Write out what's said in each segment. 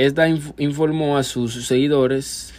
Esta inf- informó a sus seguidores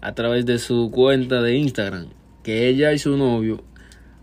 a través de su cuenta de Instagram que ella y su novio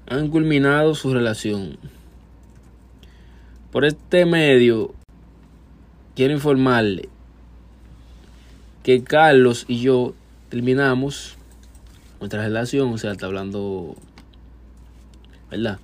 han culminado su relación. Por este medio, quiero informarle que Carlos y yo terminamos nuestra relación, o sea, está hablando, ¿verdad?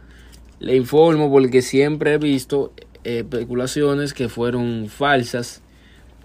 Le informo porque siempre he visto eh, especulaciones que fueron falsas,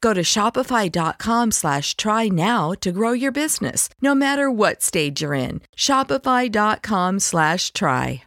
Go to shopify.com slash try now to grow your business, no matter what stage you're in. Shopify.com slash try.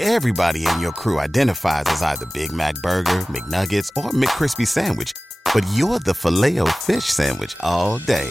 Everybody in your crew identifies as either Big Mac Burger, McNuggets, or McCrispy Sandwich. But you're the filet fish Sandwich all day.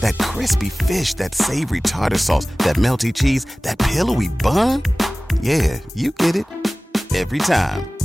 That crispy fish, that savory tartar sauce, that melty cheese, that pillowy bun. Yeah, you get it. Every time.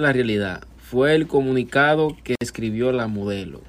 La realidad. Fue el comunicado que escribió la modelo.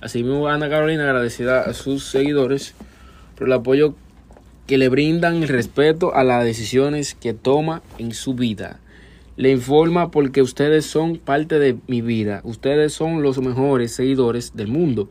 Asimismo, Ana Carolina agradecida a sus seguidores por el apoyo que le brindan y respeto a las decisiones que toma en su vida. Le informa porque ustedes son parte de mi vida. Ustedes son los mejores seguidores del mundo.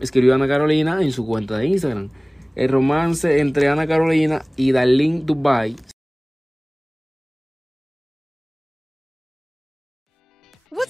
Escribió Ana Carolina en su cuenta de Instagram. El romance entre Ana Carolina y Darlene Dubai